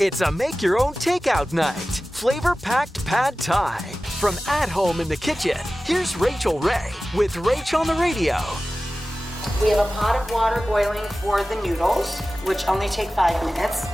It's a make your own takeout night. Flavor packed pad thai. From at home in the kitchen, here's Rachael Ray with Rach on the radio. We have a pot of water boiling for the noodles, which only take five minutes.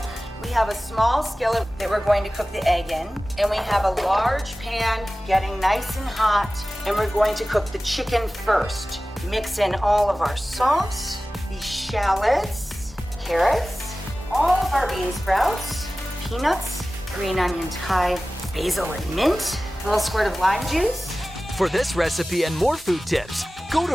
We have a small skillet that we're going to cook the egg in, and we have a large pan getting nice and hot, and we're going to cook the chicken first. Mix in all of our sauce, the shallots, carrots, all of our bean sprouts, peanuts, green onion thyme, basil and mint, a little squirt of lime juice. For this recipe and more food tips, go to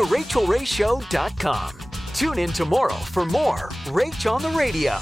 rachaelrayshow.com. Tune in tomorrow for more Rach on the Radio.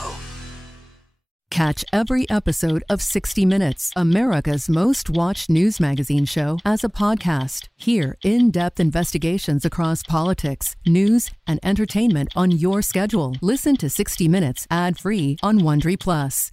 Catch every episode of 60 Minutes, America's most watched news magazine show, as a podcast. Hear in depth investigations across politics, news, and entertainment on your schedule. Listen to 60 Minutes ad free on Wondery Plus.